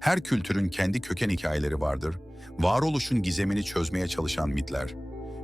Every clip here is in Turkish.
Her kültürün kendi köken hikayeleri vardır, varoluşun gizemini çözmeye çalışan mitler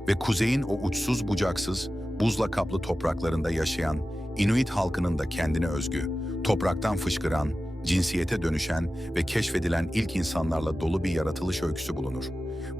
ve kuzeyin o uçsuz bucaksız, buzla kaplı topraklarında yaşayan Inuit halkının da kendine özgü, topraktan fışkıran, cinsiyete dönüşen ve keşfedilen ilk insanlarla dolu bir yaratılış öyküsü bulunur.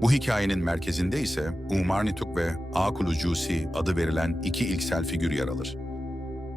Bu hikayenin merkezinde ise Umarnituk ve Akulujusi adı verilen iki ilksel figür yer alır.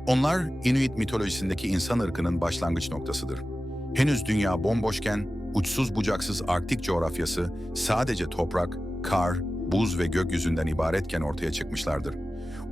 Onlar Inuit mitolojisindeki insan ırkının başlangıç noktasıdır. Henüz dünya bomboşken uçsuz bucaksız Arktik coğrafyası sadece toprak, kar, buz ve gökyüzünden ibaretken ortaya çıkmışlardır.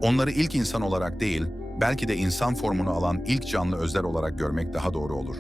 Onları ilk insan olarak değil, belki de insan formunu alan ilk canlı özler olarak görmek daha doğru olur.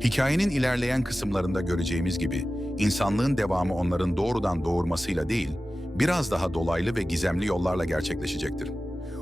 Hikayenin ilerleyen kısımlarında göreceğimiz gibi, insanlığın devamı onların doğrudan doğurmasıyla değil, biraz daha dolaylı ve gizemli yollarla gerçekleşecektir.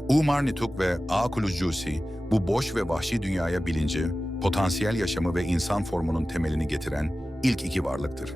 Umarnituk ve Akulujusi bu boş ve vahşi dünyaya bilinci, potansiyel yaşamı ve insan formunun temelini getiren ilk iki varlıktır.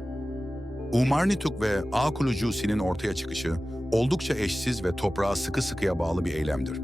Umarnituk ve Akulujusi'nin ortaya çıkışı oldukça eşsiz ve toprağa sıkı sıkıya bağlı bir eylemdir.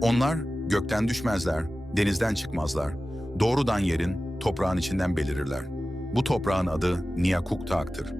Onlar gökten düşmezler, denizden çıkmazlar, doğrudan yerin, toprağın içinden belirirler. Bu toprağın adı Niyakuktak'tır.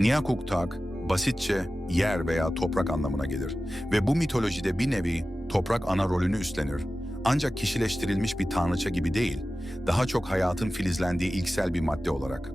Niyakuktak, basitçe yer veya toprak anlamına gelir ve bu mitolojide bir nevi toprak ana rolünü üstlenir. Ancak kişileştirilmiş bir tanrıça gibi değil, daha çok hayatın filizlendiği ilksel bir madde olarak.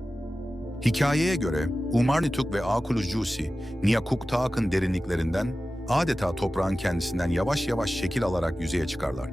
Hikayeye göre Umarnituk ve Akulujusi, Niyakuktak'ın derinliklerinden adeta toprağın kendisinden yavaş yavaş şekil alarak yüzeye çıkarlar.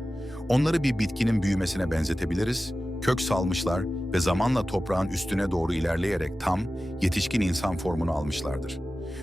Onları bir bitkinin büyümesine benzetebiliriz, kök salmışlar ve zamanla toprağın üstüne doğru ilerleyerek tam, yetişkin insan formunu almışlardır.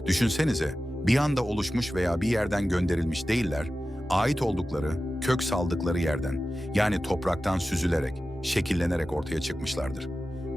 Düşünsenize, bir anda oluşmuş veya bir yerden gönderilmiş değiller, ait oldukları, kök saldıkları yerden, yani topraktan süzülerek, şekillenerek ortaya çıkmışlardır.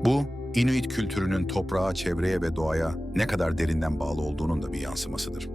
Bu, Inuit kültürünün toprağa, çevreye ve doğaya ne kadar derinden bağlı olduğunun da bir yansımasıdır.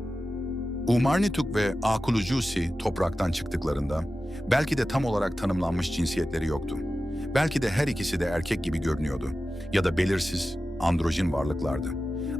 Umarnituk ve Akulujusi topraktan çıktıklarında belki de tam olarak tanımlanmış cinsiyetleri yoktu. Belki de her ikisi de erkek gibi görünüyordu ya da belirsiz, androjin varlıklardı.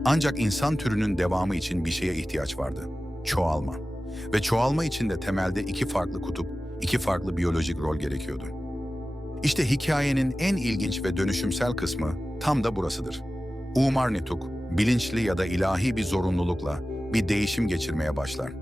Ancak insan türünün devamı için bir şeye ihtiyaç vardı. Çoğalma. Ve çoğalma için de temelde iki farklı kutup, iki farklı biyolojik rol gerekiyordu. İşte hikayenin en ilginç ve dönüşümsel kısmı tam da burasıdır. Umarnituk, bilinçli ya da ilahi bir zorunlulukla bir değişim geçirmeye başlar.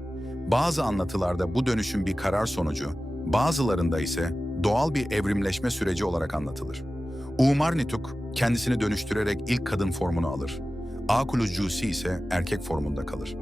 Bazı anlatılarda bu dönüşüm bir karar sonucu, bazılarında ise doğal bir evrimleşme süreci olarak anlatılır. Umarnituk kendisini dönüştürerek ilk kadın formunu alır. Akulujusi ise erkek formunda kalır.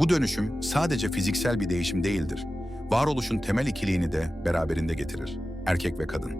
Bu dönüşüm sadece fiziksel bir değişim değildir. Varoluşun temel ikiliğini de beraberinde getirir. Erkek ve kadın.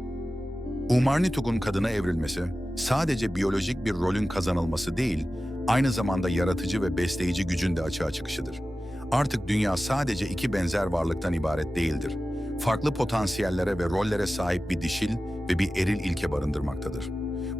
Umarnituk'un kadına evrilmesi sadece biyolojik bir rolün kazanılması değil, aynı zamanda yaratıcı ve besleyici gücün de açığa çıkışıdır. Artık dünya sadece iki benzer varlıktan ibaret değildir. Farklı potansiyellere ve rollere sahip bir dişil ve bir eril ilke barındırmaktadır.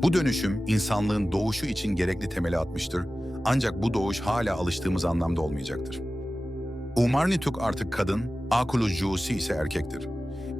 Bu dönüşüm insanlığın doğuşu için gerekli temeli atmıştır ancak bu doğuş hala alıştığımız anlamda olmayacaktır. Umarnituk artık kadın, Akulujusi ise erkektir.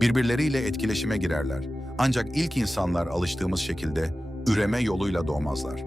Birbirleriyle etkileşime girerler. Ancak ilk insanlar alıştığımız şekilde üreme yoluyla doğmazlar.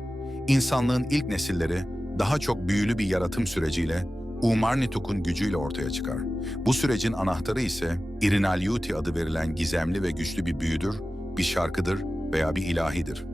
İnsanlığın ilk nesilleri daha çok büyülü bir yaratım süreciyle Umarnituk'un gücüyle ortaya çıkar. Bu sürecin anahtarı ise Irinalyuti adı verilen gizemli ve güçlü bir büyüdür, bir şarkıdır veya bir ilahidir.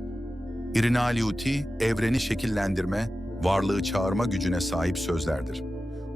Irinalyuti, evreni şekillendirme, varlığı çağırma gücüne sahip sözlerdir.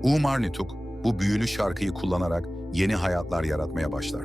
Umarnituk, bu büyülü şarkıyı kullanarak yeni hayatlar yaratmaya başlar.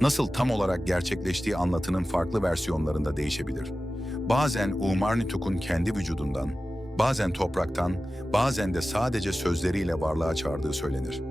Nasıl tam olarak gerçekleştiği anlatının farklı versiyonlarında değişebilir. Bazen Umarnituk'un kendi vücudundan, bazen topraktan, bazen de sadece sözleriyle varlığa çağırdığı söylenir.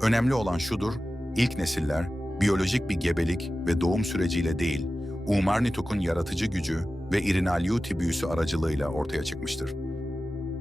Önemli olan şudur, ilk nesiller biyolojik bir gebelik ve doğum süreciyle değil, Umarnituk'un yaratıcı gücü ve Irinalyuti büyüsü aracılığıyla ortaya çıkmıştır.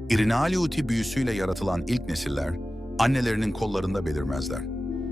Irinalyuti büyüsüyle yaratılan ilk nesiller, annelerinin kollarında belirmezler.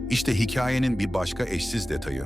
İşte hikayenin bir başka eşsiz detayı,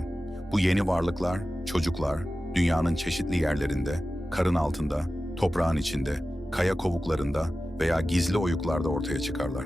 bu yeni varlıklar, çocuklar, dünyanın çeşitli yerlerinde, karın altında, toprağın içinde, kaya kovuklarında veya gizli oyuklarda ortaya çıkarlar.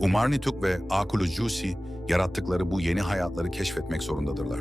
Umarnituk ve Akulujusi yarattıkları bu yeni hayatları keşfetmek zorundadırlar.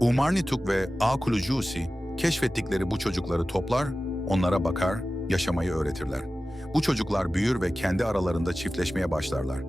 Umarnituk ve Akulujusi keşfettikleri bu çocukları toplar, onlara bakar, yaşamayı öğretirler. Bu çocuklar büyür ve kendi aralarında çiftleşmeye başlarlar.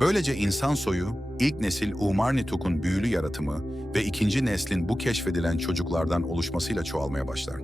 Böylece insan soyu, ilk nesil Umarnituk'un büyülü yaratımı ve ikinci neslin bu keşfedilen çocuklardan oluşmasıyla çoğalmaya başlar.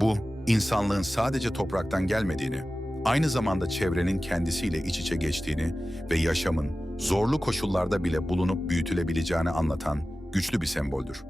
Bu, insanlığın sadece topraktan gelmediğini, aynı zamanda çevrenin kendisiyle iç içe geçtiğini ve yaşamın zorlu koşullarda bile bulunup büyütülebileceğini anlatan güçlü bir semboldür.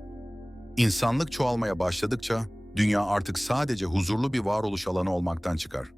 İnsanlık çoğalmaya başladıkça dünya artık sadece huzurlu bir varoluş alanı olmaktan çıkar.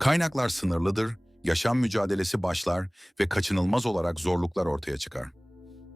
Kaynaklar sınırlıdır, yaşam mücadelesi başlar ve kaçınılmaz olarak zorluklar ortaya çıkar.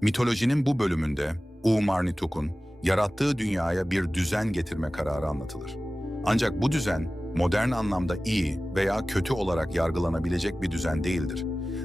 Mitolojinin bu bölümünde Umarnituk'un yarattığı dünyaya bir düzen getirme kararı anlatılır. Ancak bu düzen modern anlamda iyi veya kötü olarak yargılanabilecek bir düzen değildir.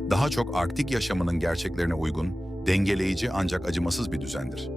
Daha çok Arktik yaşamının gerçeklerine uygun, dengeleyici ancak acımasız bir düzendir.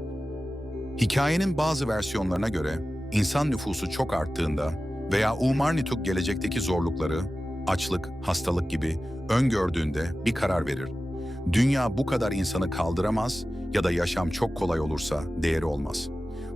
Hikayenin bazı versiyonlarına göre insan nüfusu çok arttığında veya Umarnituk gelecekteki zorlukları, açlık, hastalık gibi öngördüğünde bir karar verir. Dünya bu kadar insanı kaldıramaz ya da yaşam çok kolay olursa değeri olmaz.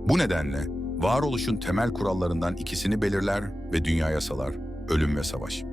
Bu nedenle varoluşun temel kurallarından ikisini belirler ve dünyaya salar, ölüm ve savaş.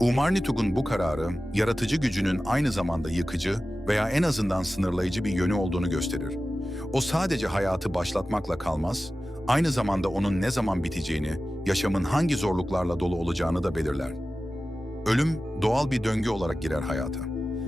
Umarnituk'un bu kararı, yaratıcı gücünün aynı zamanda yıkıcı veya en azından sınırlayıcı bir yönü olduğunu gösterir. O sadece hayatı başlatmakla kalmaz, aynı zamanda onun ne zaman biteceğini, yaşamın hangi zorluklarla dolu olacağını da belirler. Ölüm doğal bir döngü olarak girer hayata.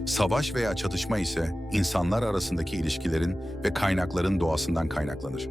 Savaş veya çatışma ise insanlar arasındaki ilişkilerin ve kaynakların doğasından kaynaklanır.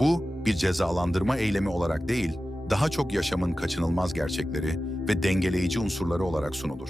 Bu bir cezalandırma eylemi olarak değil, daha çok yaşamın kaçınılmaz gerçekleri ve dengeleyici unsurları olarak sunulur.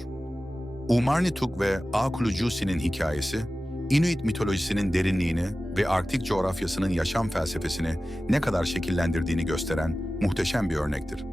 Umarnituk ve Akulujusi'nin hikayesi, Inuit mitolojisinin derinliğini ve Arktik coğrafyasının yaşam felsefesini ne kadar şekillendirdiğini gösteren muhteşem bir örnektir.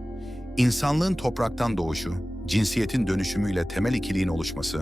İnsanlığın topraktan doğuşu, cinsiyetin dönüşümüyle temel ikiliğin oluşması,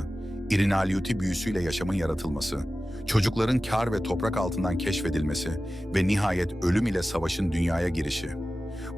Irinaliuti büyüsüyle yaşamın yaratılması, çocukların kar ve toprak altından keşfedilmesi ve nihayet ölüm ile savaşın dünyaya girişi.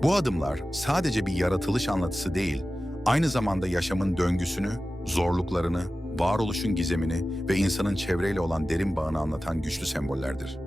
Bu adımlar sadece bir yaratılış anlatısı değil, aynı zamanda yaşamın döngüsünü, zorluklarını, varoluşun gizemini ve insanın çevreyle olan derin bağını anlatan güçlü sembollerdir.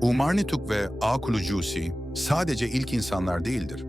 Umarnituk ve Akulujusi sadece ilk insanlar değildir.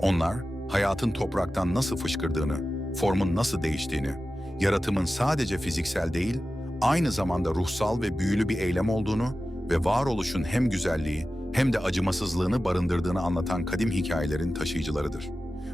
Onlar, hayatın topraktan nasıl fışkırdığını, formun nasıl değiştiğini, yaratımın sadece fiziksel değil, aynı zamanda ruhsal ve büyülü bir eylem olduğunu ve varoluşun hem güzelliği hem de acımasızlığını barındırdığını anlatan kadim hikayelerin taşıyıcılarıdır.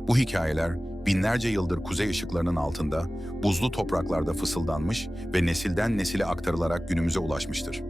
Bu hikayeler binlerce yıldır kuzey ışıklarının altında buzlu topraklarda fısıldanmış ve nesilden nesile aktarılarak günümüze ulaşmıştır.